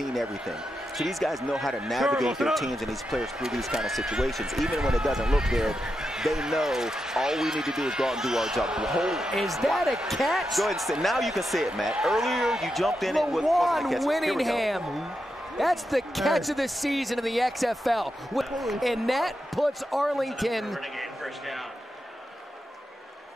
seen everything. So these guys know how to navigate their teams and these players through these kind of situations. Even when it doesn't look good, they know all we need to do is go out and do our job. Hold. Is that a catch? Go ahead and say. Now you can say it, Matt. Earlier you jumped in. Lawan it was, Winningham. That's the catch of the season in the XFL. And that puts Arlington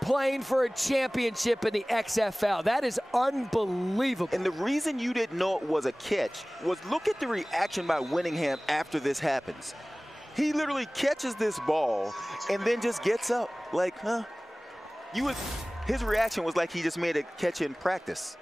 playing for a championship in the XFL. That is unbelievable. And the reason you didn't know it was a catch was look at the reaction by Winningham after this happens. He literally catches this ball and then just gets up like, huh? You was, his reaction was like he just made a catch in practice.